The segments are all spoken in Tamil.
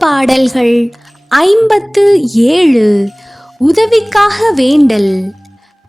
பாடல்கள் ஐம்பத்து ஏழு. உதவிக்காக வேண்டல்.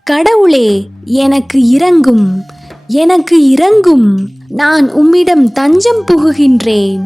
கடவுளே எனக்கு இறங்கும் எனக்கு இறங்கும் நான் உம்மிடம் தஞ்சம் புகுகின்றேன்.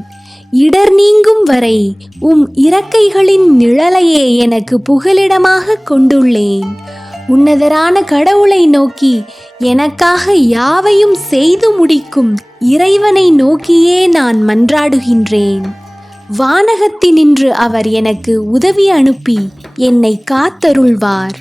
இடர் நீங்கும் வரை உம் இறக்கைகளின் நிழலையே எனக்கு புகலிடமாக கொண்டுள்ளேன். உன்னதரான கடவுளை நோக்கி எனக்காக யாவையும் செய்து முடிக்கும் இறைவனை நோக்கியே நான் மன்றாடுகின்றேன். வானகத்தினின்று அவர் எனக்கு உதவி அனுப்பி என்னை காத்தருள்வார்.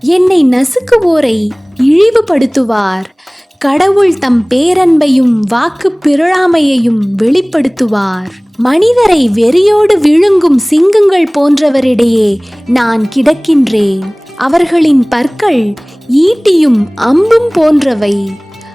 என்னை நசுக்குவோரை இழிவுபடுத்துவார். கடவுள் தம் பேரன்பையும் வாக்கு பிறழாமையையும் வெளிப்படுத்துவார். மனிதரை வெறியோடு விழுங்கும் சிங்கங்கள் போன்றவரிடையே நான் கிடக்கின்றேன். அவர்களின் பற்கள் ஈட்டியும் அம்பும் போன்றவை.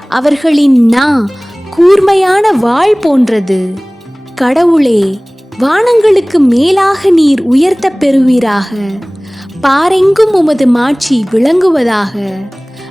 அவர்களின் நா கூர்மையான வாள் போன்றது. கடவுளே வானங்களுக்கு மேலாக நீர் உயர்த்தப் பெறுவீராக. பாரெங்கும் உமது மாட்சி விளங்குவதாக.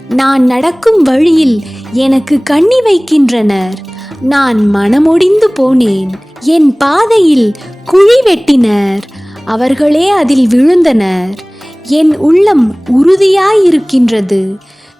நான் நடக்கும் வழியில் எனக்கு கண்ணி வைக்கின்றனர். நான் மனமொடிந்து போனேன். என் பாதையில் குழி வெட்டினர். அவர்களே அதில் விழுந்தனர். என் உள்ளம் உறுதியாயிருக்கின்றது.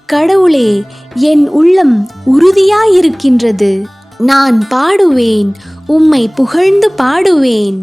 கடவுளே என் உள்ளம் உறுதியாயிருக்கின்றது. நான் பாடுவேன் உம்மை புகழ்ந்து பாடுவேன்.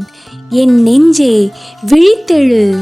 என் நெஞ்சே விழித்தெழு.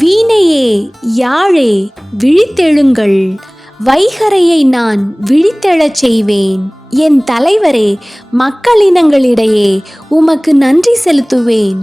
வீணையே யாழே விழித்தெழுங்கள். வைகரையை நான் விழித்தெழச் செய்வேன். என் தலைவரே மக்களினங்களிடையே உமக்கு நன்றி செலுத்துவேன்.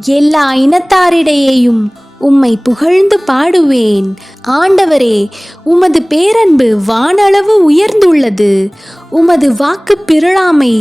எல்லா இனத்தாரிடையேயும் உம்மை புகழ்ந்து பாடுவேன். ஆண்டவரே உமது பேரன்பு வானளவு உயர்ந்துள்ளது. உமது வாக்கு பிறழாமை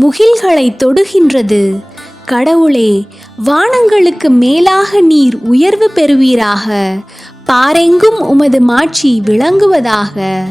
முகில்களை தொடுகின்றது. கடவுளே வானங்களுக்கு மேலாக நீர் உயர்வு பெறுவீராக. பாரெங்கும் உமது மாட்சி விளங்குவதாக.